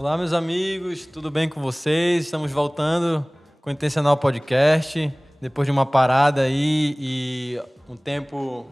Olá, meus amigos, tudo bem com vocês? Estamos voltando com o Intencional Podcast, depois de uma parada aí e um tempo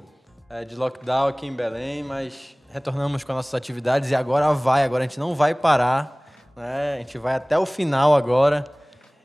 é, de lockdown aqui em Belém, mas retornamos com as nossas atividades e agora vai, agora a gente não vai parar, né? A gente vai até o final agora.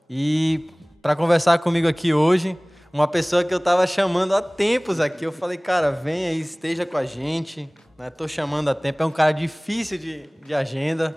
E para conversar comigo aqui hoje, uma pessoa que eu estava chamando há tempos aqui, eu falei, cara, vem aí, esteja com a gente, né? Tô chamando há tempo, é um cara difícil de, de agenda,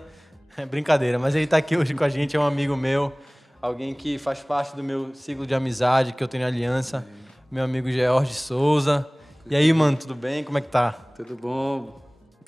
é brincadeira, mas ele está aqui hoje com a gente, é um amigo meu, alguém que faz parte do meu ciclo de amizade, que eu tenho aliança, meu amigo George Souza. E aí, mano, tudo bem? Como é que tá? Tudo bom.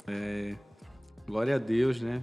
É, glória a Deus, né?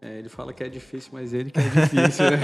É, ele fala que é difícil, mas ele que é difícil, né?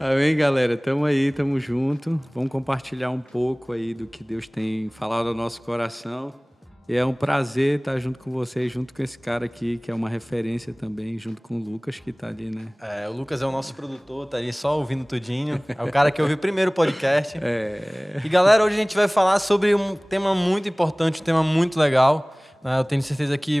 Amém, galera? Tamo aí, tamo junto. Vamos compartilhar um pouco aí do que Deus tem falado ao nosso coração. E é um prazer estar junto com vocês, junto com esse cara aqui, que é uma referência também, junto com o Lucas, que tá ali, né? É, o Lucas é o nosso produtor, tá ali só ouvindo tudinho. É o cara que ouviu primeiro o podcast. É... E galera, hoje a gente vai falar sobre um tema muito importante, um tema muito legal. Né? Eu tenho certeza que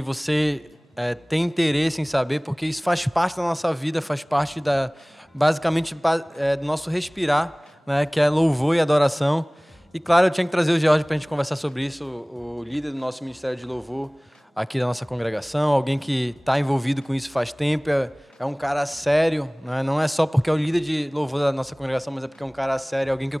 você é, tem interesse em saber, porque isso faz parte da nossa vida, faz parte da basicamente é, do nosso respirar, né? que é louvor e adoração. E claro, eu tinha que trazer o George para a gente conversar sobre isso, o, líder do nosso Ministério de Louvor aqui da nossa congregação, alguém que está envolvido com isso faz tempo, é, é um cara sério, né? não é só porque é o líder de louvor da nossa congregação, mas é porque é um cara sério, alguém que eu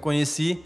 conheci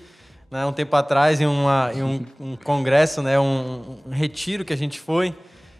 né, um tempo atrás em, uma, em um, um, congresso, né, um, um, retiro que a gente foi.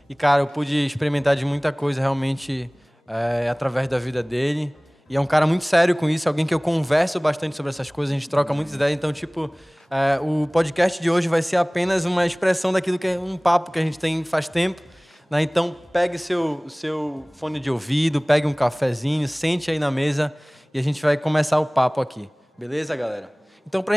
E, cara, eu pude experimentar de muita coisa realmente é, através da vida dele. E é um cara muito sério com isso, alguém que eu converso bastante sobre essas coisas, a gente troca muitas ideias. Então, tipo, é, o podcast de hoje vai ser apenas uma expressão daquilo que é um papo que a gente tem faz tempo. Né? Então, pegue seu, seu fone de ouvido, pegue um cafezinho, sente aí na mesa e a gente vai começar o papo aqui. Beleza, galera? Então, para a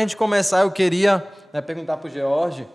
gente começar, eu queria né, perguntar para o George,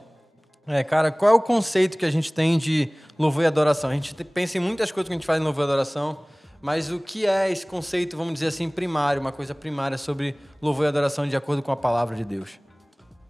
é, cara, qual é o conceito que a gente tem de louvor e adoração? A gente pensa em muitas coisas que a gente faz em louvor e adoração, mas o que é esse conceito, vamos dizer assim, primário, uma coisa primária sobre louvor e adoração de acordo com a palavra de Deus?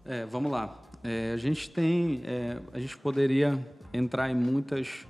É, vamos lá. É, a gente tem, é, a gente poderia entrar em muitas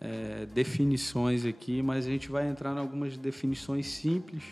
é, definições aqui, mas a gente vai entrar em algumas definições simples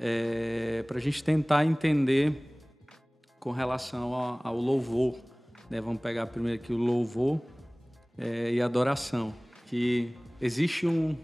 é, para a gente tentar entender com relação ao, ao louvor. Né? Vamos pegar primeiro aqui o louvor e adoração, que existe um,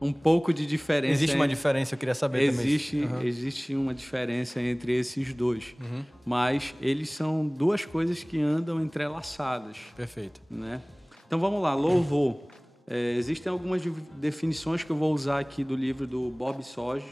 um pouco de diferença. Existe uma diferença, eu queria saber existe, também. Uhum. Existe uma diferença entre esses dois, uhum. mas eles são duas coisas que andam entrelaçadas. Perfeito. Né? Então vamos lá, louvor. É, existem algumas definições que eu vou usar aqui do livro do Bob Soj,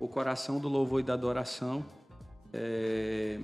O Coração do Louvor e da Adoração, é,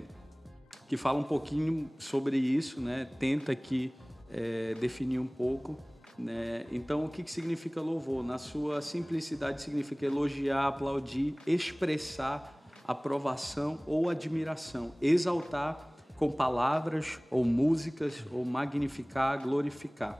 que fala um pouquinho sobre isso, né? tenta aqui é, definir um pouco. Né? Então, o que, que significa louvor? Na sua simplicidade, significa elogiar, aplaudir, expressar aprovação ou admiração, exaltar com palavras ou músicas, ou magnificar, glorificar.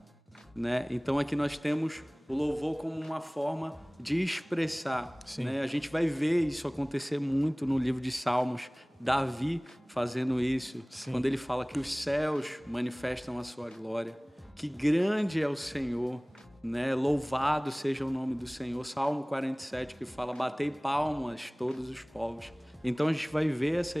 Né? Então, aqui nós temos o louvor como uma forma de expressar. Né? A gente vai ver isso acontecer muito no livro de Salmos. Davi fazendo isso, Sim. quando ele fala que os céus manifestam a sua glória que grande é o Senhor, né? Louvado seja o nome do Senhor. Salmo 47 que fala: "Batei palmas todos os povos". Então a gente vai ver essa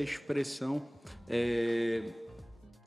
expressão é,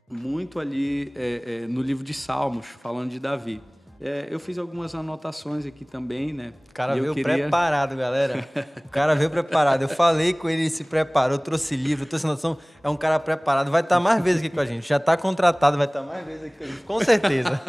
muito ali é, é, no livro de Salmos, falando de Davi. É, eu fiz algumas anotações aqui também, né? O cara veio queria... preparado, galera. O cara veio preparado. Eu falei com ele, ele se preparou, trouxe livro, trouxe anotação. É um cara preparado. Vai estar mais vezes aqui com a gente. Já está contratado, vai estar mais vezes aqui com a gente, com certeza.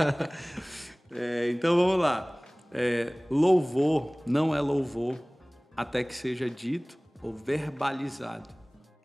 É, então vamos lá. É, louvor não é louvor até que seja dito ou verbalizado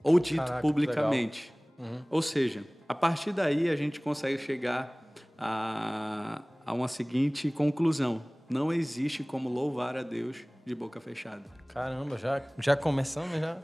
ou dito Caraca, publicamente. Uhum. Ou seja, a partir daí a gente consegue chegar a, a uma seguinte conclusão: não existe como louvar a Deus de boca fechada. Caramba, já, já começamos já.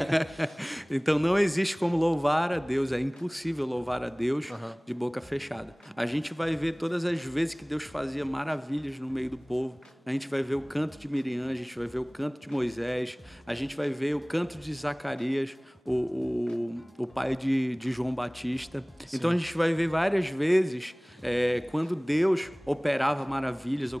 então não existe como louvar a Deus, é impossível louvar a Deus uhum. de boca fechada. A gente vai ver todas as vezes que Deus fazia maravilhas no meio do povo. A gente vai ver o canto de Miriam, a gente vai ver o canto de Moisés, a gente vai ver o canto de Zacarias, o, o, o pai de, de João Batista. Sim. Então a gente vai ver várias vezes é, quando Deus operava maravilhas ou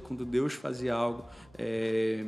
quando Deus fazia algo, é,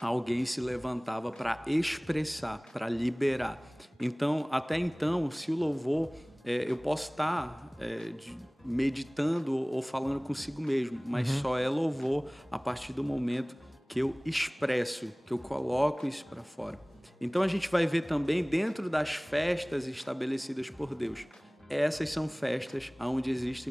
alguém se levantava para expressar, para liberar. Então, até então, se o louvor, é, eu posso estar é, de, meditando ou falando consigo mesmo, mas uhum. só é louvor a partir do momento que eu expresso, que eu coloco isso para fora. Então a gente vai ver também dentro das festas estabelecidas por Deus. Essas são festas onde existe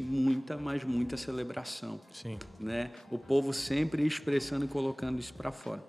muita, mas muita celebração. Sim. Né? O povo sempre expressando e colocando isso para fora.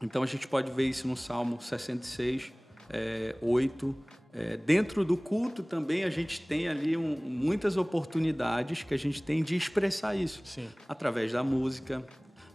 Então a gente pode ver isso no Salmo 66, é, 8. É, dentro do culto também a gente tem ali um, muitas oportunidades que a gente tem de expressar isso. Sim. Através da música,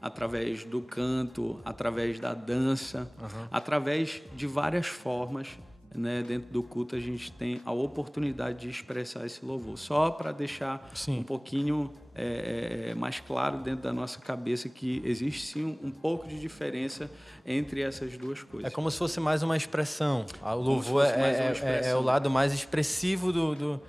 através do canto, através da dança, uhum. através de várias formas. Né, dentro do culto a gente tem a oportunidade de expressar esse louvor. Só para deixar sim. um pouquinho é, é, é, mais claro dentro da nossa cabeça que existe sim um, um, pouco de diferença entre essas duas coisas. É como se fosse mais uma expressão. O louvor é, é, é, é, o lado mais expressivo do. do...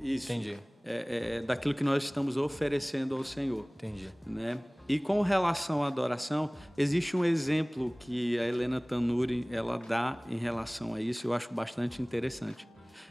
Isso. Entendi. É, daquilo que nós estamos oferecendo ao Senhor. Entendi. Né? E com relação à adoração, existe um exemplo que a Helena Tanuri ela dá em relação a isso, eu acho bastante interessante.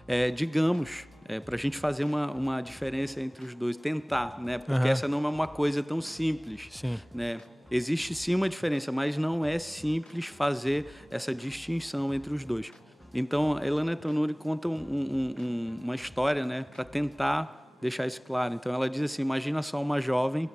É, digamos, é, para a gente fazer uma, uma diferença entre os dois, tentar, né? Porque uhum. essa não é uma coisa tão simples, sim. né? Existe sim uma diferença, mas não é simples fazer essa distinção entre os dois. Então, a Helena Tanuri conta um, um, um, uma história, né, para tentar deixar isso claro. Então, ela diz assim: imagina só uma jovem,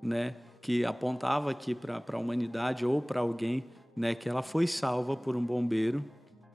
né, que apontava aqui para a humanidade ou para alguém né, que ela foi salva por um bombeiro,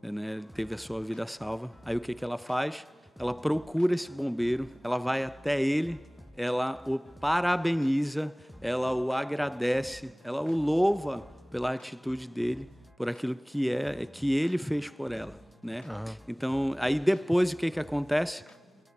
né, teve a sua vida salva. Aí o que, que ela faz? Ela procura esse bombeiro, ela vai até ele, ela o parabeniza, ela o agradece, ela o louva pela atitude dele, por aquilo que é que ele fez por ela, né? Uhum. Então, aí depois o que que acontece?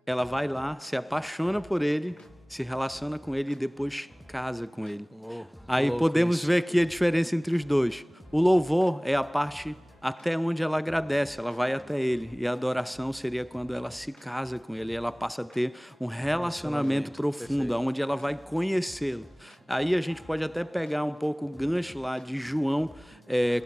Ela vai lá, se apaixona por ele, se relaciona com ele e depois casa com ele. Oh, Aí podemos isso. ver aqui a diferença entre os dois. O louvor é a parte até onde ela agradece, ela vai até ele. E a adoração seria quando ela se casa com ele, ela passa a ter um relacionamento, relacionamento profundo, perfeito. onde ela vai conhecê-lo. Aí a gente pode até pegar um pouco o gancho lá de João é,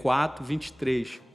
4, 23 é,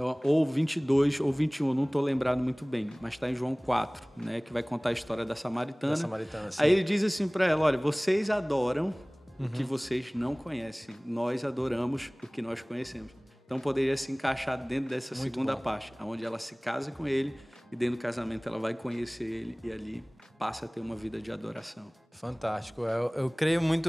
ou 22 ou 21, não estou lembrado muito bem, mas está em João 4, né, que vai contar a história da samaritana. Da samaritana Aí ele diz assim para ela: olha, vocês adoram uhum. o que vocês não conhecem, nós adoramos o que nós conhecemos. Então poderia se encaixar dentro dessa muito segunda bom. parte, onde ela se casa com ele e dentro do casamento ela vai conhecer ele e ali passa a ter uma vida de adoração. Fantástico. Eu, eu creio muito,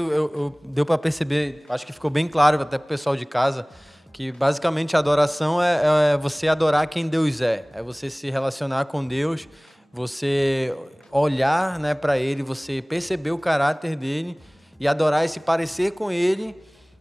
eu, eu deu para perceber, acho que ficou bem claro até para o pessoal de casa que basicamente a adoração é, é, você adorar quem Deus é, é você se relacionar com Deus, você olhar né, para Ele, você perceber o caráter dele e adorar e se parecer com Ele.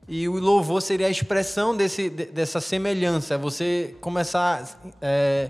E o louvor seria a expressão desse, dessa semelhança, é você começar é,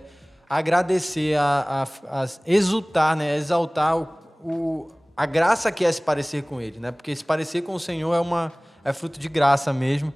a agradecer, a, a, a, exultar, né, exaltar o, o, a graça que é se parecer com Ele, né? porque se parecer com o Senhor é, uma, é fruto de graça mesmo.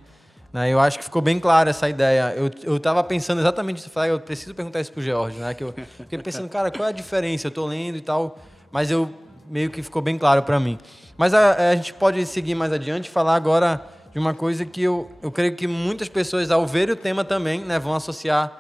Né? Eu acho que ficou bem clara essa ideia. Eu, eu pensando exatamente isso. Eu preciso perguntar isso pro George, né? Que eu fiquei pensando, cara, qual é a diferença? Eu tô lendo e tal, mas eu meio que ficou bem claro para mim. Mas a, a, gente pode seguir mais adiante e falar agora de uma coisa que eu, eu creio que muitas pessoas, ao ver o tema também, né, vão associar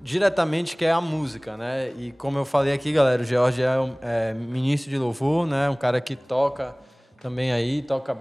diretamente, que é a música, né? E como eu falei aqui, galera, o George é, um, é ministro de louvor, né? Um cara que toca também aí, toca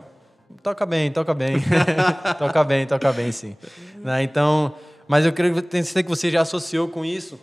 Toca bem, toca bem. toca bem, toca bem, sim. Né? Então, mas eu creio que que você já associou com isso.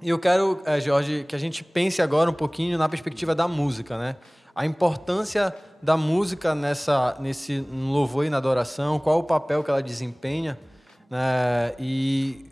E eu quero, é, Jorge, que a gente pense agora um pouquinho na perspectiva da música, né? A importância da música nessa, nesse louvor e na adoração, qual o papel que ela desempenha, né? E,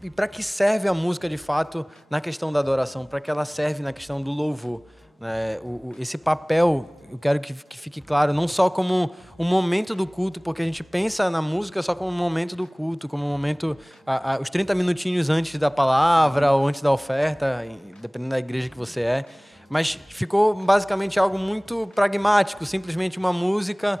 e para que serve a música de fato na questão da adoração? Para que ela serve na questão do louvor? Né? O, o, esse papel, eu quero que, que, fique claro, não só como um momento do culto, porque a gente pensa na música só como um momento do culto, como um momento, a, a, os 30 minutinhos antes da palavra ou antes da oferta, dependendo da igreja que você é. Mas ficou basicamente algo muito pragmático, simplesmente uma música,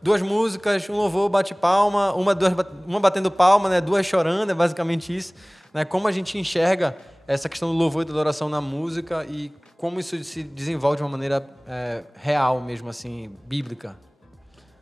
duas músicas, um louvor, bate palma, uma, duas, uma batendo palma, né? duas chorando, é basicamente isso. Né? Como a gente enxerga essa questão do louvor e da adoração na música e como isso se desenvolve de uma maneira é, real mesmo, assim, bíblica.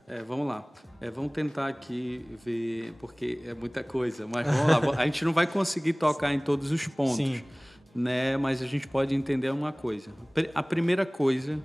É, vamos lá. É, vamos tentar aqui ver, porque é muita coisa, mas vamos lá. A gente não vai conseguir tocar em todos os pontos, Sim. né? Mas a gente pode entender uma coisa. A primeira coisa,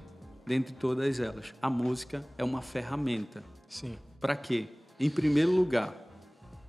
dentre todas elas, a música é uma ferramenta. Sim. Para quê? Em primeiro lugar,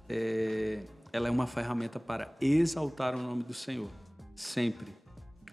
é, ela é uma ferramenta para exaltar o nome do Senhor, sempre.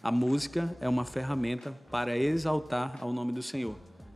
A música é uma ferramenta para exaltar ao nome do Senhor.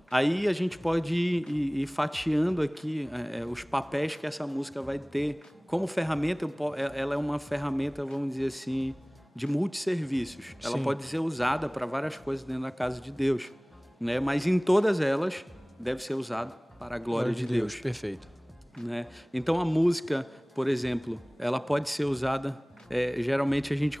Aí a gente pode ir, ir, ir fatiando aqui é, é, os papéis que essa música vai ter. Como ferramenta, é, ela é uma ferramenta, vamos dizer assim, de multisserviços. Sim. Ela pode ser usada para várias coisas dentro da casa de Deus. Né? Mas em todas elas, deve ser usada para a glória, glória de, de Deus. Deus. Perfeito. Né? Então a música, por exemplo, ela pode ser usada é, geralmente a gente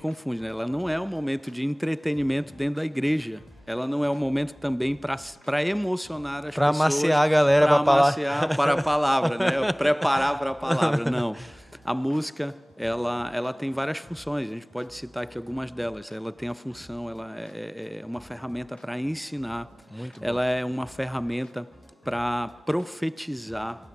confunde, né? Ela não é um momento de entretenimento dentro da igreja. Ela não é um momento também para emocionar as pra pessoas. Para amaciar a galera para amaciar para a palavra, né? Preparar para a palavra. Não. A música, ela, ela tem várias funções. A gente pode citar aqui algumas delas. Ela tem a função, ela é, é, é uma ferramenta para ensinar. Muito ela é uma ferramenta para profetizar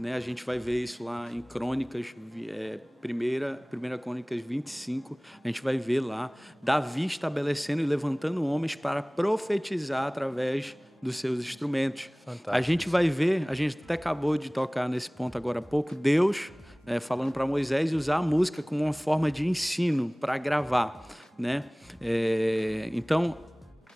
né? A gente vai ver isso lá em Crônicas, é, primeira, primeira Crônicas 25, a gente vai ver lá Davi estabelecendo e levantando homens para profetizar através dos seus instrumentos. Fantástico. A gente vai ver, a gente até acabou de tocar nesse ponto agora há pouco, Deus é, falando para Moisés usar a música como uma forma de ensino para gravar. Né? É, então,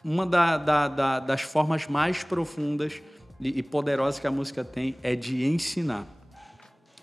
uma da, da, da, das formas mais profundas e poderosa que a música tem é de ensinar.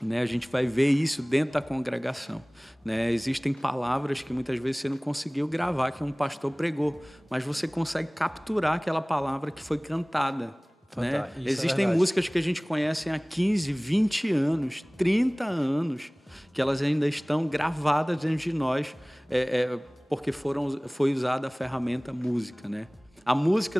Né? A gente vai ver isso dentro da congregação. Né? Existem palavras que muitas vezes você não conseguiu gravar, que um pastor pregou, mas você consegue capturar aquela palavra que foi cantada. Né? É Existem é músicas que a gente conhece há 15, 20 anos, 30 anos, que elas ainda estão gravadas dentro de nós, é, é, porque foram, foi usada a ferramenta música. Né? A música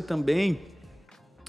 também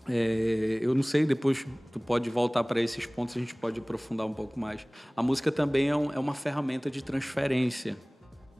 é, eu não sei, depois tu pode voltar para esses pontos, a gente pode aprofundar um pouco mais. A música também é, um, é uma ferramenta de transferência,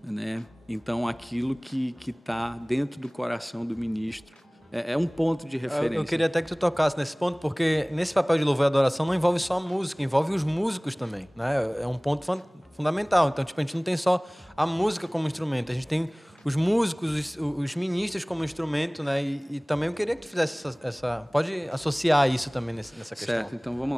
né? Então, aquilo que está dentro do coração do ministro é, é, um ponto de referência. Eu, eu, queria até que tu tocasse nesse ponto, porque nesse papel de louvor e adoração não envolve só a música, envolve os músicos também, né? É um ponto fundamental. Então, tipo, a gente não tem só a música como instrumento, a gente tem os músicos, os, os ministros como instrumento, né? E, e, também eu queria que tu fizesse essa, essa pode associar isso também nessa questão. Certo. Então vamos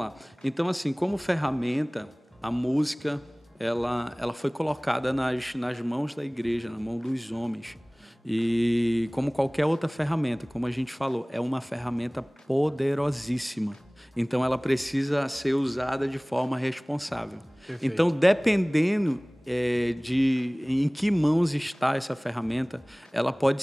lá. Então assim, como ferramenta, a música ela ela foi colocada nas nas mãos da igreja, na mão dos homens. E como qualquer outra ferramenta, como a gente falou, é uma ferramenta poderosíssima. Então ela precisa ser usada de forma responsável. Perfeito. Então, dependendo é, de em que mãos está essa ferramenta, ela pode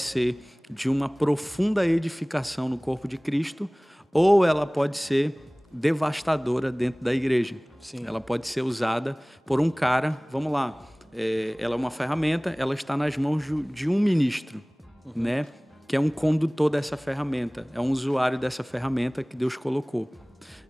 ser de uma profunda edificação no corpo de Cristo, ou ela pode ser devastadora dentro da igreja. Sim. Ela pode ser usada por um cara, vamos lá, é, ela é uma ferramenta, ela está nas mãos de um ministro, uhum. né? Que é um condutor dessa ferramenta, é um usuário dessa ferramenta que Deus colocou.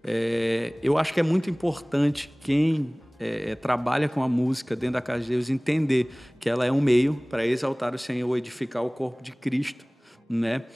É, eu acho que é muito importante quem é, é, trabalha com a música dentro da casa de Deus, entender que ela é um meio para exaltar o Senhor, edificar o corpo de Cristo, né?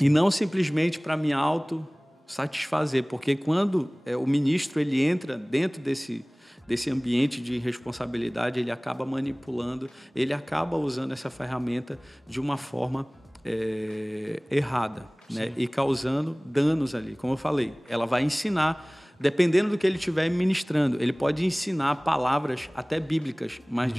E não simplesmente para me auto satisfazer, porque quando é, o ministro ele entra dentro desse desse ambiente de responsabilidade, ele acaba manipulando, ele acaba usando essa ferramenta de uma forma é, errada, né? E causando danos ali. Como eu falei, ela vai ensinar dependendo do que ele estiver ministrando, ele pode ensinar palavras até bíblicas, mas uhum.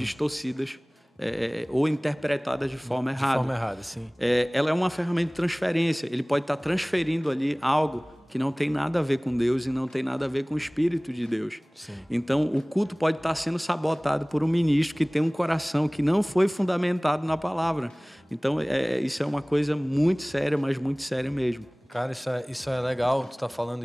distorcidas é, é, ou interpretadas de forma de errada. De forma errada, sim. É, ela é uma ferramenta de transferência. Ele pode estar transferindo ali algo que não tem nada a ver com Deus e não tem nada a ver com o Espírito de Deus. Sim. Então, o culto pode estar sendo sabotado por um ministro que tem um coração que não foi fundamentado na palavra. Então, é, isso é uma coisa muito séria, mas muito séria mesmo. Cara, isso é, isso é legal tu estar tá falando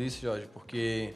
isso, Jorge, porque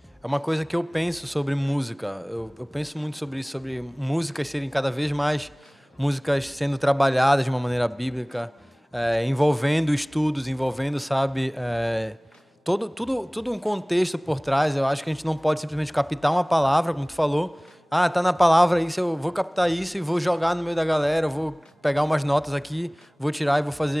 é uma coisa que eu penso sobre música. Eu, eu penso muito sobre isso, sobre músicas serem cada vez mais músicas sendo trabalhadas de uma maneira bíblica, é, envolvendo estudos, envolvendo, sabe, é, todo, tudo, tudo um contexto por trás. Eu acho que a gente não pode simplesmente captar uma palavra, como tu falou, ah, tá na palavra isso, eu vou captar isso e vou jogar no meio da galera, vou pegar umas notas aqui, vou tirar e vou fazer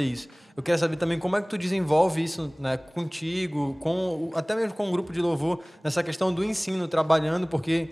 isso. Eu quero saber também como é que tu desenvolve isso né, contigo, com até mesmo com o grupo de louvor, nessa questão do ensino, trabalhando, porque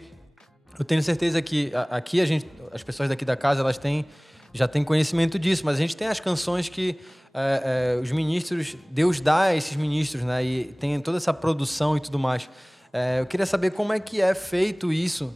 eu tenho certeza que aqui a gente, as pessoas daqui da casa, elas têm já têm conhecimento disso, mas a gente tem as canções que é, é, os ministros, Deus dá a esses ministros, né? E tem toda essa produção e tudo mais. É, eu queria saber como é que é feito isso,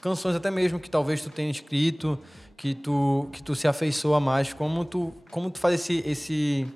canções até mesmo que talvez tu tenha escrito, que tu que tu se afeiçoa mais, como tu como tu faz esse esse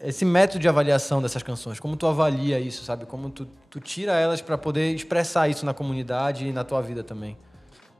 esse método de avaliação dessas canções, como tu avalia isso, sabe? Como tu, tu tira elas para poder expressar isso na comunidade e na tua vida também.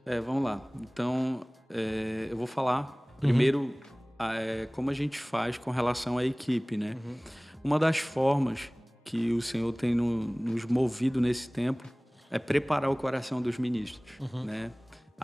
É, vamos lá. Então, é, eu vou falar primeiro uhum. é, como a gente faz com relação à equipe, né? Uhum. Uma das formas que o Senhor tem no, nos movido nesse tempo é preparar o coração dos ministros, uhum. né?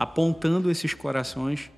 Apontando esses corações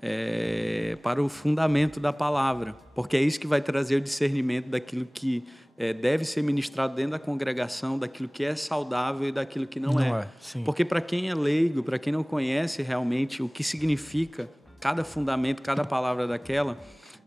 é, para o fundamento da palavra, porque é isso que vai trazer o discernimento daquilo que é, deve ser ministrado dentro da congregação, daquilo que é saudável e daquilo que não, não é. é porque para quem é leigo, para quem não conhece realmente o que significa cada fundamento, cada palavra daquela,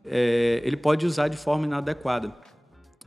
é, ele pode usar de forma inadequada.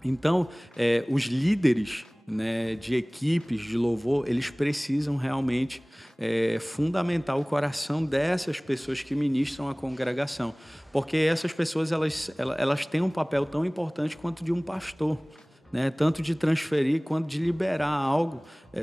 Então, é, os líderes né, de equipes de louvor, eles precisam realmente é, fundamentar o coração dessas pessoas que ministram a congregação, porque essas pessoas elas, elas têm um papel tão importante quanto de um pastor. Né, tanto de transferir quanto de liberar algo é,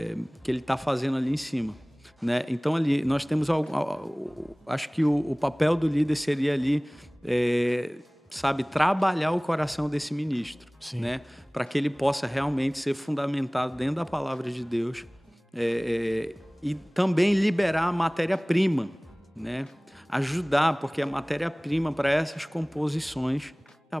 é, que ele está fazendo ali em cima. Né? Então ali nós temos algo, acho que o, o, papel do líder seria ali, é, sabe, trabalhar o coração desse ministro, né? para que ele possa realmente ser fundamentado dentro da palavra de Deus é, é, e também liberar a matéria-prima, né? ajudar, porque a matéria-prima para essas composições é a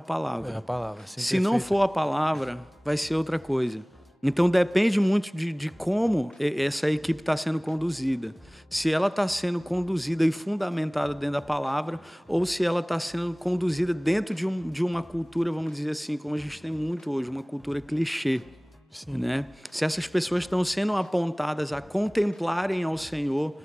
palavra. É a palavra. Se não for a palavra, vai ser outra coisa. Então depende muito de, de como essa equipe está sendo conduzida. Se ela está sendo conduzida e fundamentada dentro da palavra, ou se ela está sendo conduzida dentro de, um, de uma cultura, vamos dizer assim, como a gente tem muito hoje, uma cultura clichê. Sim. Né? Se essas pessoas estão sendo apontadas a contemplarem ao Senhor,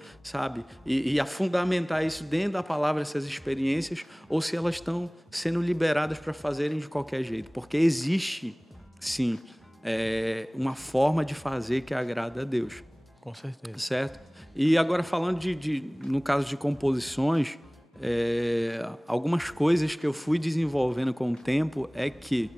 sabe, e, e, a fundamentar isso dentro da palavra, essas experiências, ou se elas estão sendo liberadas para fazerem de qualquer jeito, porque existe, sim, é, uma forma de fazer que agrada a Deus. Com certeza. Certo? E agora falando de, de no caso de composições, é, algumas coisas que eu fui desenvolvendo com o tempo é que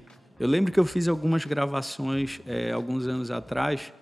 eu lembro que eu fiz algumas gravações é, alguns anos atrás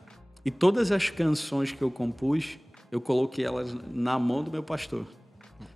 e todas as canções que eu compus, eu coloquei elas na mão do meu pastor.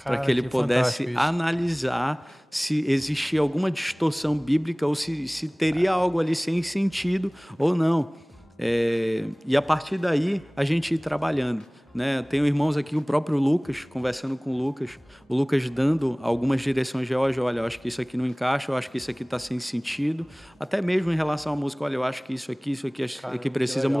Para que ele que pudesse analisar se existia alguma distorção bíblica ou se, se teria algo ali sem sentido ou não. É, e a partir daí a gente ir trabalhando. Né? Tenho irmãos aqui, o próprio Lucas, conversando com o Lucas, o Lucas dando algumas direções de hoje, olha, eu acho que isso aqui não encaixa, eu acho que isso aqui está sem sentido, até mesmo em relação à música, olha, eu acho que isso aqui, isso aqui, cara, aqui precisa legal,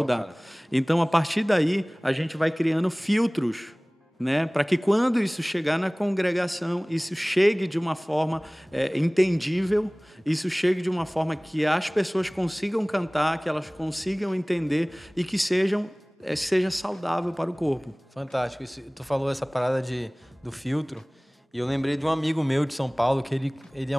mudar. Cara. Então, a partir daí, a gente vai criando filtros né? para que quando isso chegar na congregação, isso chegue de uma forma é, entendível, isso chegue de uma forma que as pessoas consigam cantar, que elas consigam entender e que sejam seja saudável para o corpo. Fantástico. Isso, tu falou essa parada de, do filtro. E eu lembrei de um amigo meu de São Paulo, que ele, ele é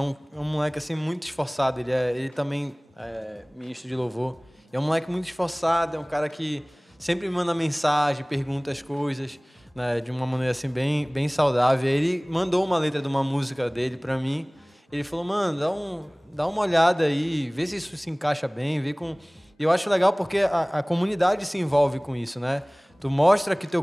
um, é um moleque assim muito esforçado. Ele, é, ele também é ministro de louvor. É um moleque muito esforçado, é um cara que sempre me manda mensagem, pergunta as coisas, né, de uma maneira assim bem, bem saudável. Ele mandou uma letra de uma música dele para mim. Ele falou, mano, dá, um, dá uma olhada aí, vê se isso se encaixa bem, vê com e eu acho legal porque a, a comunidade se envolve com isso, né? Tu mostra que teu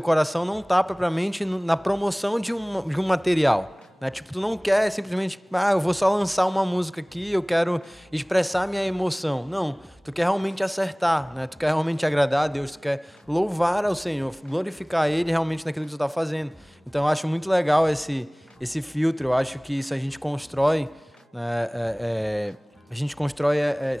coração não está propriamente na promoção de um, de um material. Né? Tipo, tu não quer simplesmente, ah, eu vou só lançar uma música aqui, eu quero expressar minha emoção. Não, tu quer realmente acertar, né? Tu quer realmente agradar a Deus, tu quer louvar ao Senhor, glorificar Ele realmente naquilo que tu está fazendo. Então, eu acho muito legal esse, esse filtro, eu acho que isso a gente constrói, né? é, é, a gente constrói é, é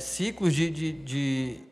ciclos de, de, de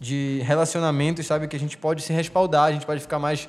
de relacionamentos, sabe? Que a gente pode se respaldar, a gente pode ficar mais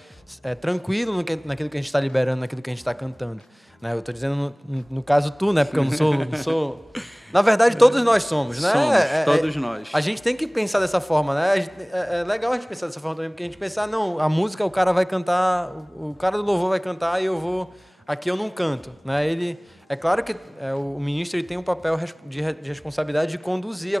é, tranquilo no que, naquilo que a gente está liberando, naquilo que a gente está cantando. Né? Eu estou dizendo no, no, caso tu, né? Porque eu não sou, não sou Na verdade, todos nós somos, né? Somos, É- é- todos nós. A gente tem que pensar dessa forma, né? Gente- é, é legal a gente pensar dessa forma também, porque a gente pensar, não, a música o cara vai cantar, o o cara do louvor vai cantar e eu vou. Aqui eu não canto, né? Ele. É claro que é, o ministro ele tem um papel de, de responsabilidade de conduzir a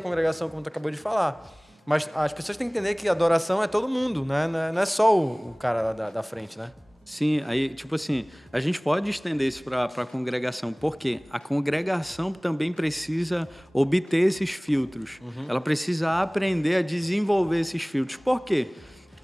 congregação, como tu acabou de falar. Mas as pessoas têm que entender que a adoração é todo mundo, né? Não é, é só o, o cara da, da frente, né? Sim, aí, tipo assim, a gente pode estender isso para a congregação, porque a congregação também precisa obter esses filtros. Ela precisa aprender a desenvolver esses filtros. Por quê?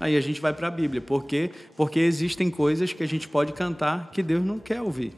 Aí a gente vai para a Bíblia. Por quê? Porque existem coisas que a gente pode cantar que Deus não quer ouvir.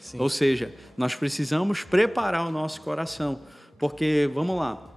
Sim. Ou seja, nós precisamos preparar o nosso coração. Porque, vamos lá,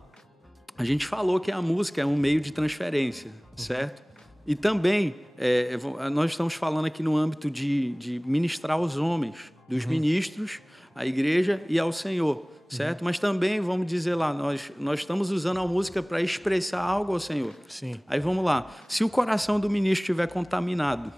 a gente falou que a música é um meio de transferência, certo? E também, é, é, nós estamos falando aqui no âmbito de, de ministrar aos homens, dos ministros, à igreja e ao Senhor, certo? Mas também, vamos dizer lá, nós, nós estamos usando a música para expressar algo ao Senhor. Sim. Aí vamos lá. Se o coração do ministro estiver contaminado,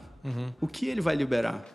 o que ele vai liberar?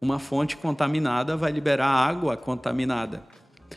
Uma fonte contaminada vai liberar água contaminada.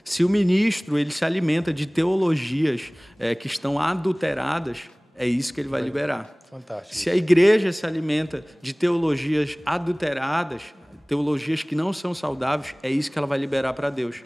Se o ministro ele se alimenta de teologias eh, que estão adulteradas, é isso que ele vai liberar. Fantástico. Se a igreja se alimenta de teologias adulteradas, teologias que não são saudáveis, é isso que ela vai liberar para Deus.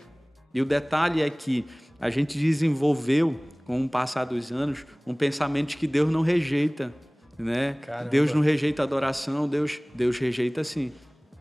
E o detalhe é que a gente desenvolveu, com o passar dos anos, um pensamento de que Deus não rejeita, né? Caramba. Deus não rejeita a adoração, Deus, Deus rejeita sim.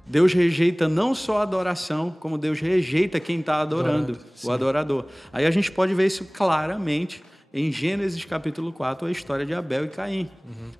Deus rejeita não só a adoração, como Deus rejeita quem está adorando, o adorador. Aí a gente pode ver isso claramente em Gênesis capítulo 4, a história de Abel e Caim.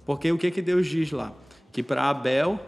Porque o que, que Deus diz lá? Que para Abel,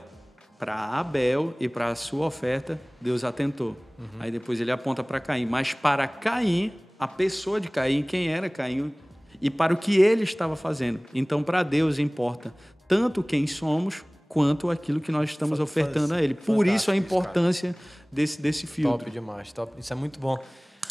para Abel e para a sua oferta, Deus atentou. Aí depois ele aponta para Caim. Mas para Caim, a pessoa de Caim, quem era Caim, e para o que ele estava fazendo. Então, para Deus importa tanto quem somos quanto aquilo que nós estamos ofertando a Ele. Por isso a cara. importância desse, desse filtro. Top demais, top. Isso é muito bom.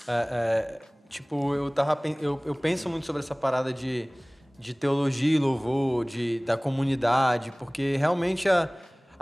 É, é, tipo, eu, tava, eu, eu penso muito sobre essa parada de, de teologia e louvor, de, da comunidade, porque realmente a,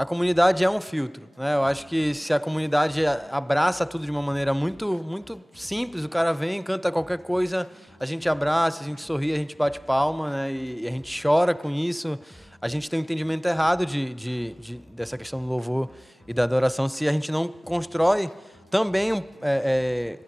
a comunidade é um filtro. Né? Eu acho que se a comunidade abraça tudo de uma maneira muito, muito simples, o cara vem, canta qualquer coisa, a gente abraça, a gente sorri, a gente bate palma, né? e, a gente chora com isso. A gente tem um entendimento errado de, de, de- dessa questão do louvor e da adoração se a gente não constrói também é, é,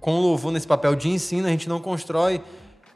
com o louvor nesse papel de ensino, a gente não constrói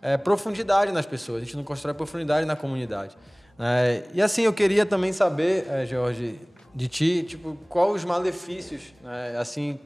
é, profundidade nas pessoas, a gente não constrói profundidade na comunidade. Né? e assim, eu queria também saber, é, Jorge, de ti, tipo, quais os malefícios, né? assim,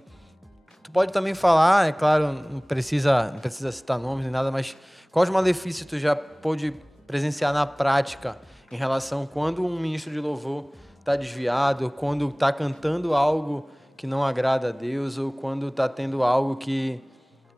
tu pode também falar, é claro, não precisa, não precisa citar nomes nem nada, mas quais os malefícios tu já pôde presenciar na prática em relação quando um ministro de louvor está desviado, ou quando está cantando algo que não agrada a Deus, ou quando está tendo algo que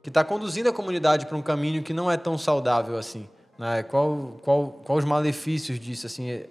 que está conduzindo a comunidade para um caminho que não é tão saudável assim, né? Qual, qual, qual os malefícios disso assim?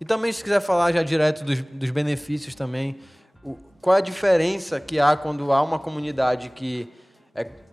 E também se quiser falar já direto dos, dos benefícios também, o- qual é a diferença que há quando há uma comunidade que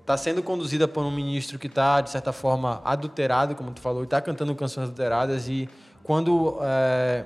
está sendo conduzida por um ministro que está de certa forma adulterado, como tu falou, e está cantando canções adulteradas e quando é,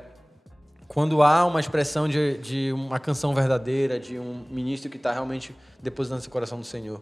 quando há uma expressão de, de uma canção verdadeira, de um ministro que está realmente depositando seu coração no Senhor.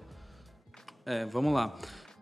É, vamos lá.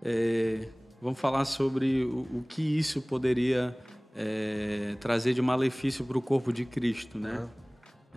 É, vamos falar sobre o, o que isso poderia é, trazer de malefício para o corpo de Cristo, né?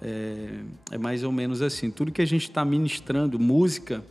É, é mais ou menos assim. Tudo que a gente está ministrando, música,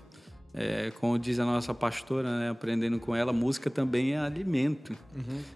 é, como diz a nossa pastora, né, aprendendo com ela, música também é alimento,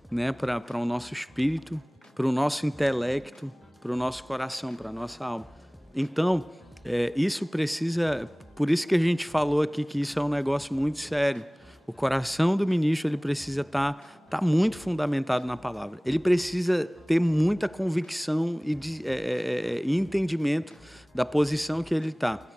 né? Para o nosso espírito, para o nosso intelecto, para o nosso coração, para a nossa alma. Então, é, isso precisa. Por isso que a gente falou aqui que isso é um negócio muito sério. O coração do ministro ele precisa estar tá, muito fundamentado na palavra. Ele precisa ter muita convicção e, de, é, é, é, entendimento da posição que ele está.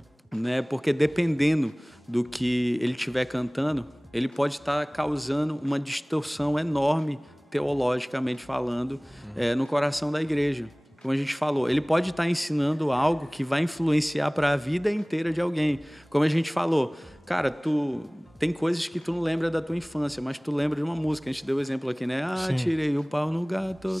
Né? Porque dependendo do que ele estiver cantando, ele pode estar causando uma distorção enorme, teologicamente falando, é, no coração da igreja. Como a gente falou, ele pode estar ensinando algo que vai influenciar para a vida inteira de alguém. Como a gente falou, cara, tu tem coisas que tu não lembra da tua infância, mas tu lembra de uma música. A gente deu o exemplo aqui, né? Ah, Sim. tirei o pau no gato.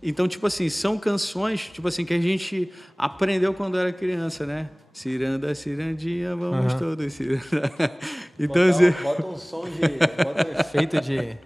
Então, tipo assim, são canções, tipo assim, que a gente aprendeu quando era criança, né? Ciranda, cirandinha, vamos uhum. todos cirandar. Então, bota, assim... bota um som de. Bota um efeito de.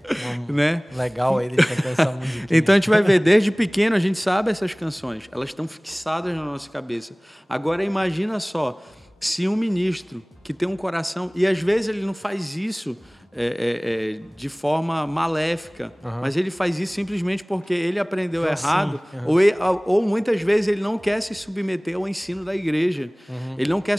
Um, né? Legal aí de cantar essa música. Então a gente vai ver, desde pequeno a gente sabe essas canções. Elas estão fixadas na nossa cabeça. Agora imagina só, se um ministro que tem um coração, e às vezes ele não faz isso é, é, é, de forma maléfica, uhum. mas ele faz isso simplesmente porque ele aprendeu assim, errado, uhum. ou, ele, ou, muitas vezes ele não quer se submeter ao ensino da igreja, uhum. ele não quer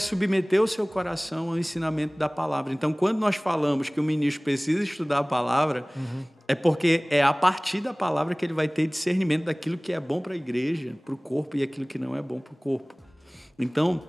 submeter o seu coração ao ensinamento da palavra. Então, quando nós falamos que o ministro precisa estudar a palavra, uhum. é porque é a partir da palavra que ele vai ter discernimento daquilo que é bom para a igreja, para o corpo, e aquilo que não é bom para o corpo. Então,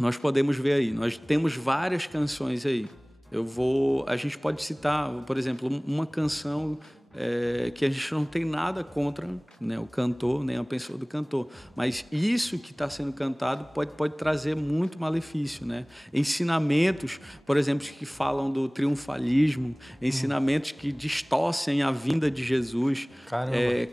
nós podemos ver aí, nós temos várias canções aí. Eu vou, a gente pode citar, por exemplo, uma canção é, que a gente não tem nada contra né, o cantor, nem a pessoa do cantor. Mas isso que está sendo cantado pode, pode trazer muito malefício. Né? Ensinamentos, por exemplo, que falam do triunfalismo, ensinamentos que distorcem a vinda de Jesus. É,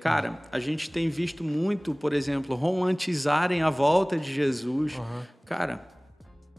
cara, a gente tem visto muito, por exemplo, romantizarem a volta de Jesus. Uhum. Cara,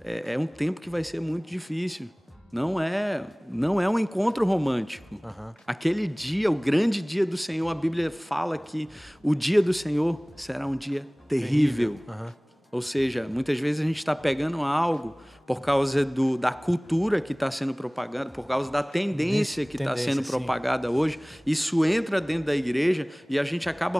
é, é um tempo que vai ser muito difícil. Não é, não é um encontro romântico. Uhum. Aquele dia, o grande dia do Senhor, a Bíblia fala que o dia do Senhor será um dia terrível. terrível. Uhum. Ou seja, muitas vezes a gente está pegando algo por causa do, da cultura que está sendo propagada, por causa da tendência que está sendo propagada sim. hoje. Isso entra dentro da igreja e a gente acaba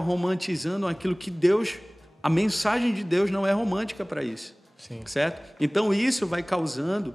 romantizando aquilo que Deus, a mensagem de Deus não é romântica para isso. Sim. Certo? Então isso vai causando,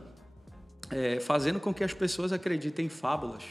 é, fazendo com que as pessoas acreditem em fábulas.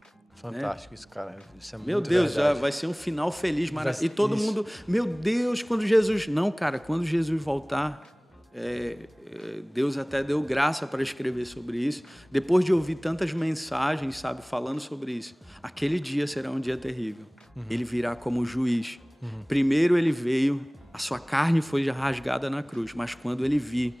Fantástico né? isso, cara. Isso é meu Deus, já vai ser um final feliz, maravilhoso. E todo isso. mundo, meu Deus, quando Jesus. Não, cara, quando Jesus voltar, é, é Deus até deu graça para escrever sobre isso. Depois de ouvir tantas mensagens, sabe, falando sobre isso, aquele dia será um dia terrível. Uhum. Ele virá como juiz. Uhum. Primeiro ele veio a sua carne foi rasgada na cruz, mas quando ele vir,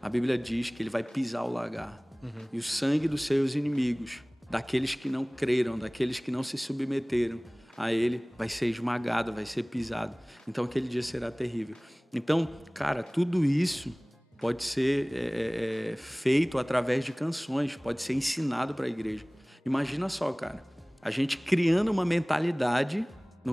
a Bíblia diz que ele vai pisar o lagar. Uhum. E o sangue dos seus inimigos, daqueles que não creram, daqueles que não se submeteram a ele, vai ser esmagado, vai ser pisado. Então aquele dia será terrível. Então, cara, tudo isso pode ser é, é, é feito através de canções, pode ser ensinado para a igreja. Imagina só, cara, a gente criando uma mentalidade no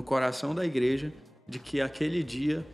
coração da igreja de que aquele dia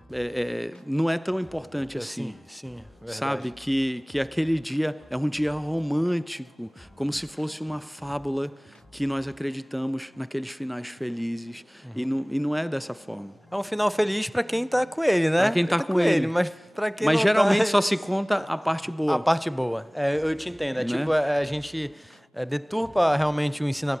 é, é, não é tão importante assim. Sim, sim. Verdade. Sabe? Que, que aquele dia é um dia romântico, como se fosse uma fábula que nós acreditamos naqueles finais felizes. Uhum. E, não, e não é dessa forma. É um final feliz para quem está com ele, né? Para quem está tá com, com, ele. Mas para quem Mas geralmente tá... só se conta a parte boa. A parte boa. É, eu te entendo. É né? tipo, é, a gente é, deturpa realmente o, ensina,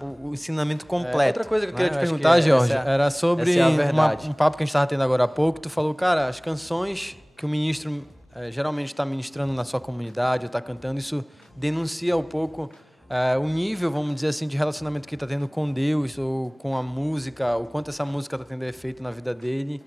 o ensinamento completo. É, outra coisa que eu queria né? te perguntar, que Jorge, é, era sobre uma, um papo que a gente estava tendo agora há pouco. Tu falou, cara, as canções que o ministro é, geralmente está ministrando na sua comunidade ou está cantando, isso denuncia um pouco é, o nível, vamos dizer assim, de relacionamento que está tendo com Deus ou com a música, o quanto essa música está tendo efeito na vida dele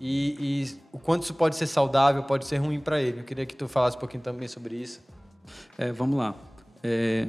e, e, o quanto isso pode ser saudável, pode ser ruim para ele. Eu queria que tu falasse um pouquinho também sobre isso. É, vamos lá. É,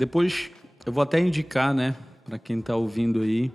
depois eu vou até indicar, né, para quem está ouvindo aí,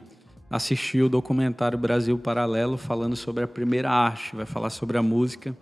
assistir o documentário Brasil Paralelo falando sobre a primeira arte, vai falar sobre a música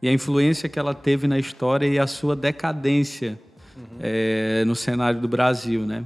e a influência que ela teve na história e a sua decadência uhum. é, no cenário do Brasil, né?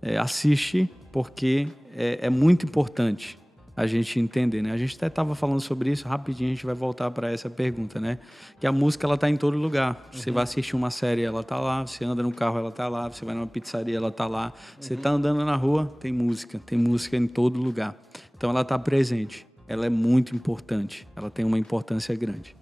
É, assiste porque é, é muito importante a gente entender, né? A gente até estava falando sobre isso rapidinho, a gente vai voltar para essa pergunta, né? Que a música ela tá em todo lugar. Você uhum. vai assistir uma série, ela tá lá. Você anda no carro, ela tá lá. Você vai numa pizzaria, ela tá lá. Você uhum. tá andando na rua, tem música, tem música em todo lugar. Então ela tá presente. Ela é muito importante. Ela tem uma importância grande,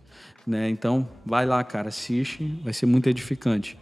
né? Então vai lá, cara, assiste, vai ser muito edificante.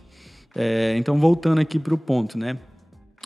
É, então voltando aqui para o ponto, né?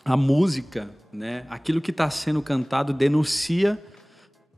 A música, né? Aquilo que está sendo cantado denuncia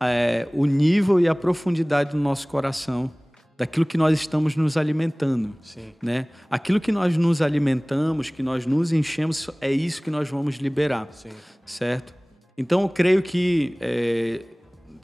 é, o nível e a profundidade do nosso coração, daquilo que nós estamos nos alimentando. Sim. Né? Aquilo que nós nos alimentamos, que nós nos enchemos, é isso que nós vamos liberar. Sim. Certo? Então, eu creio que é,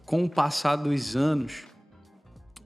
com o passar dos anos,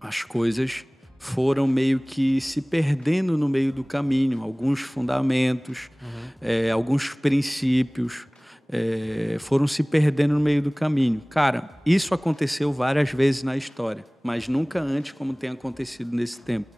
as coisas foram meio que se perdendo no meio do caminho, alguns fundamentos, uhum. é, alguns princípios é, foram se perdendo no meio do caminho. Cara, isso aconteceu várias vezes na história, mas nunca antes como tem acontecido nesse tempo.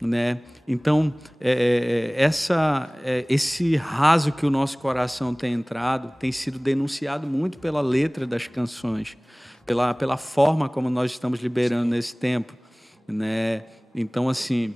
Né? Então, é, é, essa, é, esse raso que o nosso coração tem entrado tem sido denunciado muito pela letra das canções, pela, pela forma como nós estamos liberando Sim. nesse tempo. Né? Então, assim,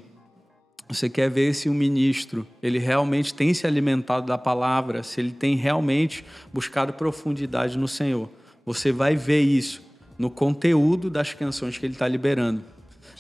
você quer ver se o ministro ele realmente tem se alimentado da palavra, se ele tem realmente buscado profundidade no Senhor. Você vai ver isso no conteúdo das canções que ele está liberando.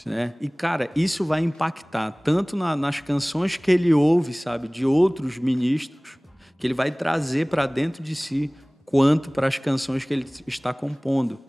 Né? E, cara, isso vai impactar tanto na, nas canções que ele ouve, sabe, de outros ministros, que ele vai trazer para dentro de si, quanto para as canções que ele está compondo.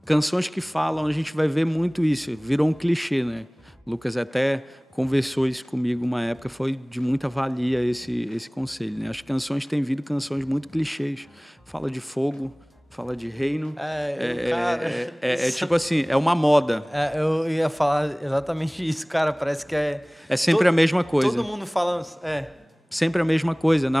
Canções que falam, a gente vai ver muito isso, virou um clichê, né? Lucas até conversou isso comigo uma época, foi de muita valia esse, esse conselho. Né? As canções têm vindo canções muito clichês. Fala de fogo, fala de reino. É, é, cara, é, é, é tipo assim, é uma moda. É, eu ia falar exatamente isso, cara. Parece que é. É sempre todo, a mesma coisa. Todo mundo fala. É. Sempre a mesma coisa. Na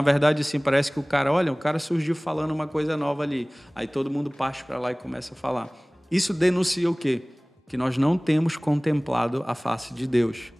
verdade, assim, parece que o cara, olha, o cara surgiu falando uma coisa nova ali. Aí todo mundo parte para lá e começa a falar. Isso denuncia o quê? Que nós não temos contemplado a face de Deus.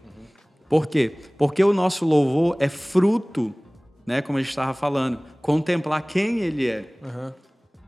Por quê? Porque o nosso louvor é fruto, né, como a gente estava falando, contemplar quem ele é. Uhum.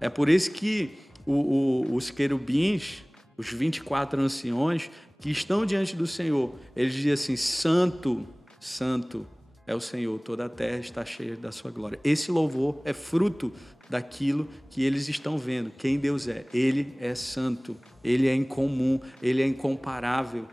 É por isso que o, o, os querubins, os 24 anciões, que estão diante do Senhor, eles dizem assim: Santo, Santo é o Senhor, toda a terra está cheia da sua glória. Esse louvor é fruto daquilo que eles estão vendo, quem Deus é. Ele é santo, ele é incomum, ele é incomparável.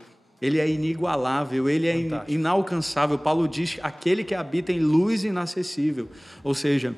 Ele é inigualável, ele é inalcançável. Paulo diz: aquele que habita em luz inacessível. Ou seja,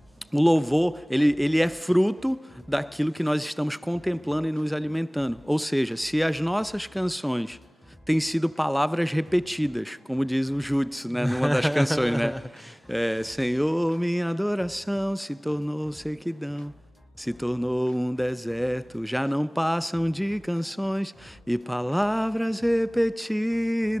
o louvor, ele, ele é fruto daquilo que nós estamos contemplando e nos alimentando. Ou seja, se as nossas canções têm sido palavras repetidas, como diz o Jutsu, né, numa das canções, né? É, Senhor, minha adoração se tornou sequidão se tornou um deserto, já não passam de canções e palavras repetidas.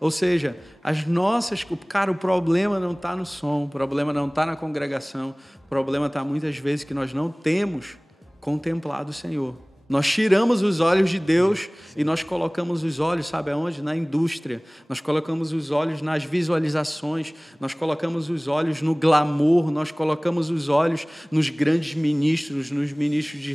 Ou seja, as nossas. Cara, o problema não está no som, o problema não está na congregação, o problema está muitas vezes que nós não temos contemplado o Senhor. Nós tiramos os olhos de Deus e nós colocamos os olhos, sabe aonde? Na indústria. Nós colocamos os olhos nas visualizações, nós colocamos os olhos no glamour, nós colocamos os olhos nos grandes ministros, nos ministros de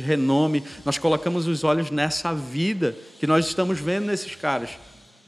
renome, nós colocamos os olhos nessa vida que nós estamos vendo nesses caras.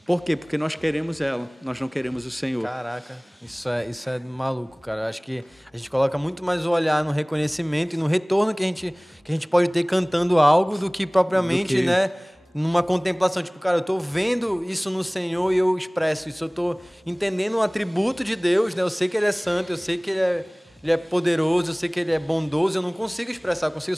Por quê? Porque nós queremos ela, nós não queremos o Senhor. Caraca, isso é, isso é maluco, cara. Eu acho que a gente coloca muito mais o olhar no reconhecimento e no retorno que a gente, que a gente pode ter cantando algo do que propriamente, do que... né? Numa contemplação, tipo, cara, eu estou vendo isso no Senhor e eu expresso isso. Eu estou entendendo um atributo de Deus, né? Eu sei que Ele é santo, eu sei que Ele é, ele é poderoso, eu sei que Ele é bondoso. Eu não consigo expressar, eu consigo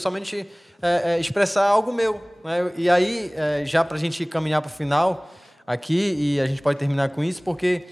somente é, é, expressar algo meu. Né? E aí, é, já para a gente caminhar para o final, aqui e a gente pode terminar com isso, porque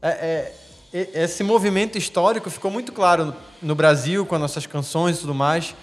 é, é, esse movimento histórico ficou muito claro no Brasil com as nossas canções e tudo mais,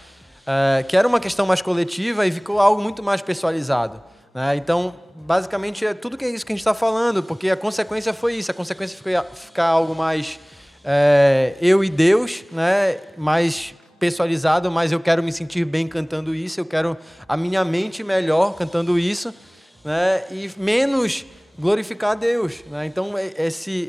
é, que era uma questão mais coletiva e ficou algo muito mais pessoalizado. Né? Então, basicamente, é tudo que é isso que a gente está falando, porque a consequência foi isso, a consequência foi ficar algo mais é, eu e Deus, né? mais pessoalizado, mas eu quero me sentir bem cantando isso, eu quero a minha mente melhor cantando isso né? e menos glorificar a Deus. Né? Então, é, esse,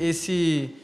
esse,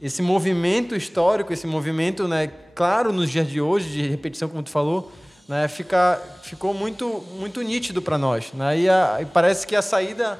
esse movimento histórico, esse movimento, né, claro, nos dias de hoje, de repetição, como tu falou, né, fica, ficou muito, muito nítido para nós. Né? E, a, e, parece que a saída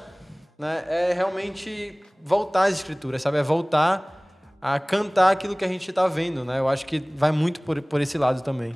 né, é realmente voltar às escrituras, sabe? É voltar a cantar aquilo que a gente está vendo. Né? Eu acho que vai muito por, por esse lado também.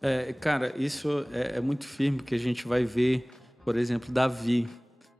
É, cara, isso é, é muito firme, porque a gente vai ver por exemplo, Davi.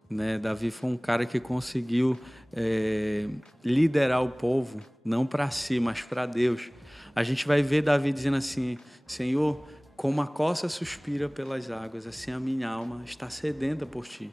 Né? Davi foi um cara que conseguiu é, liderar o povo, não para si, mas para Deus. A gente vai ver Davi dizendo assim: Senhor, como a costa suspira pelas águas, assim a minha alma está sedenta por ti.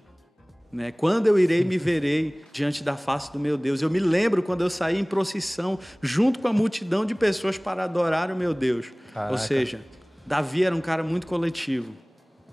Né? Quando eu irei, me verei diante da face do meu Deus. Eu me lembro quando eu saí em procissão junto com a multidão de pessoas para adorar o meu Deus. Caraca. Ou seja, Davi era um cara muito coletivo.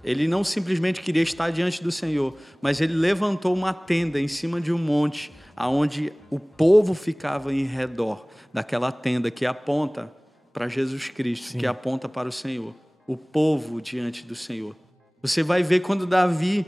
Ele não simplesmente queria estar diante do Senhor, mas ele levantou uma tenda em cima de um monte, aonde o povo ficava em redor daquela tenda que aponta para Jesus Cristo, Sim. que aponta para o Senhor. O povo diante do Senhor. Você vai ver quando Davi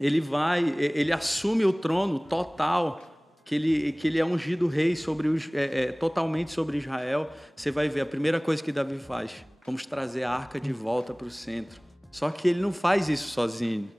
ele vai, ele assume o trono total, que ele, que ele é ungido rei sobre os, é, é, totalmente sobre Israel. Você vai ver a primeira coisa que Davi faz: vamos trazer a arca de volta para o centro. Só que ele não faz isso sozinho.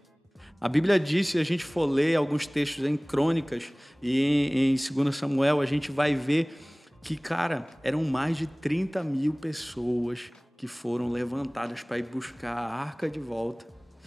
A Bíblia diz, se a gente for ler alguns textos em Crônicas e em, em 2 Samuel, a gente vai ver que, cara, eram mais de 30 mil pessoas que foram levantadas para ir buscar a arca de volta.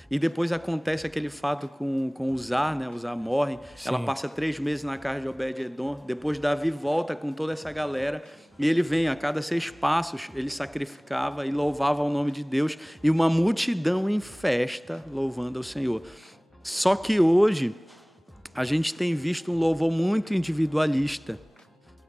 E depois acontece aquele fato com, com Uzá, né? Uzá morre, Sim. ela passa três meses na casa de Obed-Edom, depois Davi volta com toda essa galera, e ele vem, a cada seis passos, ele sacrificava e louvava o nome de Deus, e uma multidão em festa louvando ao Senhor. Só que hoje, a gente tem visto um louvor muito individualista.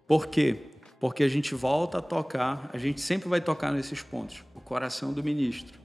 Por quê? porque a gente volta a tocar, a gente sempre vai tocar nesses pontos, o coração do ministro.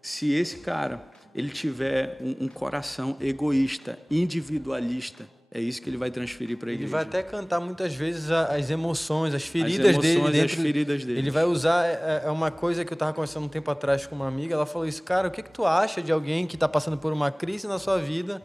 Se esse cara ele tiver um, um coração egoísta, individualista, é isso que ele vai transferir para a igreja. Ele vai até cantar muitas vezes as emoções, as feridas as emoções, dele. Dentro, as feridas dele. Ele vai usar. É, é uma coisa que eu estava conversando um tempo atrás com uma amiga. Ela falou isso, cara, o que, que tu acha de alguém que está passando por uma crise na sua vida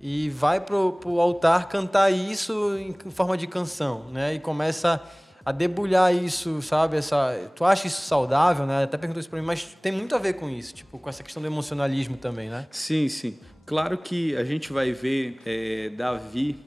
e vai pro, pro altar cantar isso em forma de canção, né? E começa a debulhar isso, sabe? Essa, tu acha isso saudável, né? Até perguntou isso para mim, mas tem muito a ver com isso, tipo, com essa questão do emocionalismo também, né? Sim, sim. Claro que a gente vai ver é, Davi,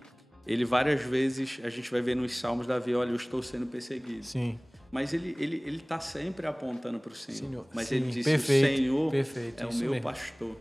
ele várias vezes, a gente vai ver nos salmos Davi, olha, eu estou sendo perseguido. Sim. Mas ele ele ele está sempre apontando para o Senhor. Senhor. Mas sim, ele disse, perfeito, o Senhor perfeito, é o meu mesmo. pastor,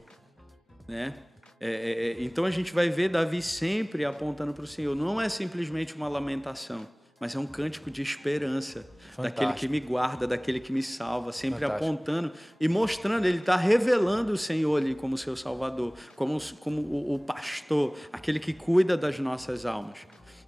né? É, é, é, então a gente vai ver Davi sempre apontando para o Senhor. Não é simplesmente uma lamentação mas é um cântico de esperança, Fantástico. daquele que me guarda, daquele que me salva, sempre Fantástico. apontando e mostrando, ele está revelando o Senhor ali como seu Salvador, como, como o, o pastor, aquele que cuida das nossas almas.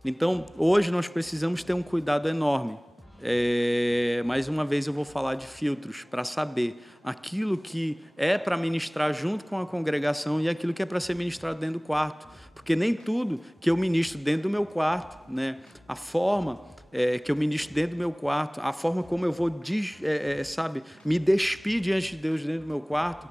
Então, hoje nós precisamos ter um cuidado enorme. É, mais uma vez eu vou falar de filtros para saber aquilo que é para ministrar junto com a congregação e aquilo que é para ser ministrado dentro do quarto. Porque nem tudo que eu ministro dentro do meu quarto, né, a forma é, que eu ministro dentro do meu quarto, a forma como eu vou, é, é, sabe, me despir diante de Deus dentro do meu quarto,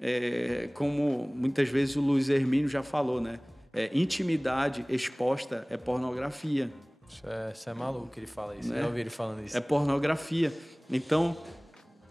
é, como muitas vezes o Luiz Hermínio já falou, né? É, intimidade exposta é pornografia. Isso é, isso é maluco que ele fala isso. Né? Eu ouvi ele falando isso. É pornografia. Então,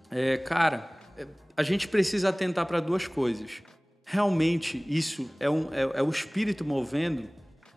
é, cara, a gente precisa atentar para duas coisas. Realmente isso é, um, é o Espírito movendo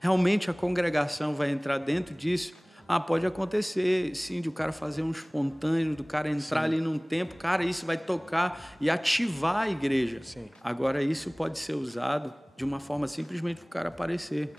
Realmente a congregação vai entrar dentro disso? Ah, pode acontecer, sim, de o cara fazer um espontâneo, do cara entrar sim. ali num tempo, cara, isso vai tocar e ativar a igreja. Sim. Agora, isso pode ser usado de uma forma simplesmente para o cara aparecer.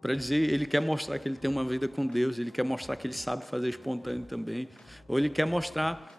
Para dizer, ele quer mostrar que ele tem uma vida com Deus, ele quer mostrar que ele sabe fazer espontâneo também. Ou ele quer mostrar,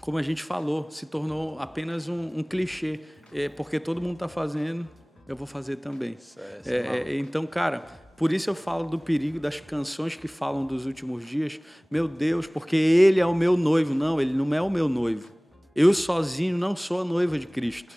como a gente falou, se tornou apenas um, um clichê, é, porque todo mundo está fazendo, eu vou fazer também. É, é, então, cara, por isso eu falo do perigo das canções que falam dos últimos dias. Meu Deus, porque ele é o meu noivo. Não, ele não é o meu noivo. Eu sozinho não sou a noiva de Cristo.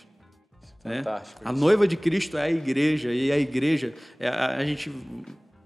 Né? Fantástico. A noiva de Cristo é a igreja, e a igreja, é, a, a gente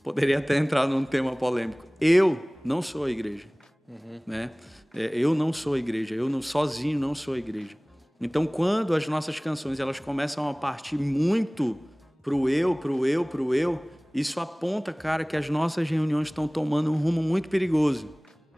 poderia até entrar num tema polêmico. Eu não sou a igreja. Uhum. Né? É, eu não sou a igreja, eu não, sozinho não sou a igreja. Então, quando as nossas canções elas começam a partir muito pro eu, pro eu, pro eu, isso aponta, cara, que as nossas reuniões estão tomando um rumo muito perigoso.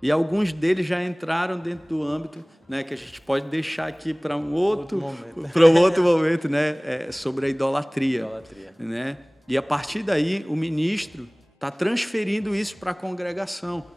E alguns deles já entraram dentro do âmbito, né, que a gente pode deixar aqui para um outro, para um outro momento, né, é, sobre a idolatria, idolatria, né? E a partir daí o ministro está transferindo isso para a congregação.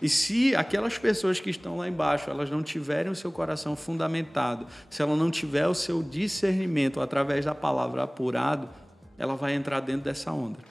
E se aquelas pessoas que estão lá embaixo, elas não tiverem o seu coração fundamentado, se ela não tiver o seu discernimento através da palavra apurado, ela vai entrar dentro dessa onda.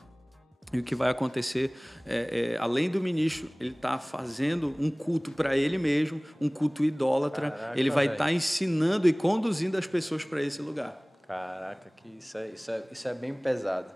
E o que vai acontecer, é, é, além do ministro, ele está fazendo um culto para ele mesmo, um culto idólatra, Caraca, ele vai estar tá ensinando e conduzindo as pessoas para esse lugar. Caraca, que isso é, isso, é, isso é bem pesado.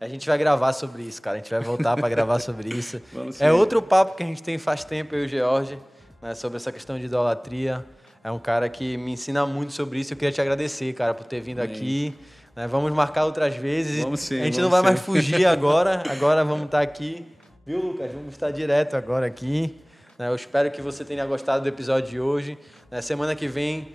A gente vai gravar sobre isso, cara. A gente vai voltar para gravar sobre isso. é outro papo que a gente tem faz tempo, eu e o George, né, sobre essa questão de idolatria. é um cara que me ensina muito sobre isso. Eu queria te agradecer, cara, por ter vindo aqui. Né? Vamos marcar outras vezes. Vamos sim, a gente não vai sim. mais fugir agora. Agora vamos estar aqui. Viu, Lucas? Vamos estar direto agora aqui. né? Eu espero que você tenha gostado do episódio de hoje. né? Semana que vem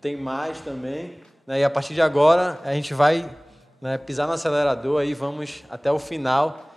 tem mais também. né? E a partir de agora a gente vai pisar no acelerador aí, vamos até o final.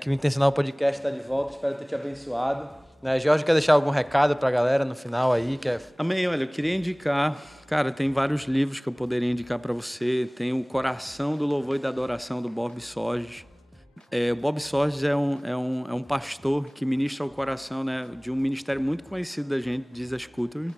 Que o Intencional Podcast está de volta. Espero ter te abençoado. Né? Jorge quer deixar algum recado para a galera no final aí? Quer... Amém. Olha, eu queria indicar, cara, tem vários livros que eu poderia indicar para você. Tem o Coração do Louvor e da Adoração do Bob Sorges. É, o Bob Sorges é um, é, um, é um pastor que ministra o coração né, de um ministério muito conhecido da gente, Jesus Culture.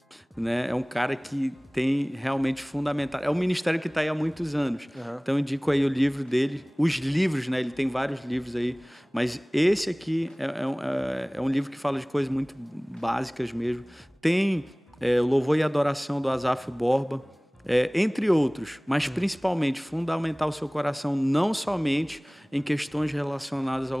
Né? É um cara que tem realmente fundamental. É um ministério que está aí há muitos anos. Uhum. Então eu indico aí o livro dele, os livros, né? Ele tem vários livros aí, mas esse aqui é, é um, é, é um livro que fala de coisas muito básicas mesmo. Tem é, Louvor e Adoração do Asaf Borba, é, entre outros, mas principalmente fundamentar o seu coração não somente em questões relacionadas ao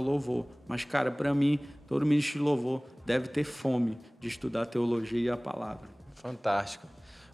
louvor, mas cara, para mim todo ministro de louvor deve ter fome de estudar a teologia e a palavra. Fantástico.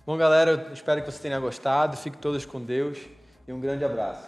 Bom, galera, espero que você tenha gostado. Fique todos com Deus e um grande abraço.